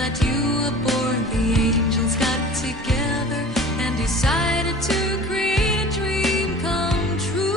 that you were born, the angels got together and decided to create a dream come true.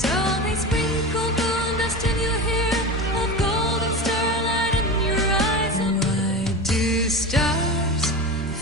So they sprinkled moon dust in your hair, of golden starlight in your eyes. And why do stars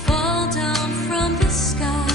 fall down from the sky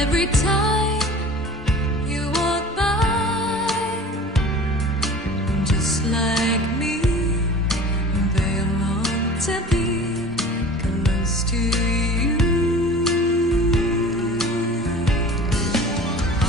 every time you walk by? Just like me, to be close to you.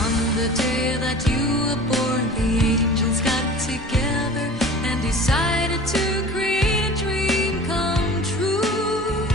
On the day that you were born, the angels got together and decided to create a dream come true.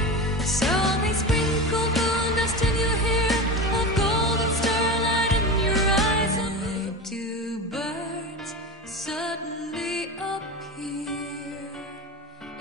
So they sprinkled moon dust in your hair, of golden starlight in your eyes. Why do birds suddenly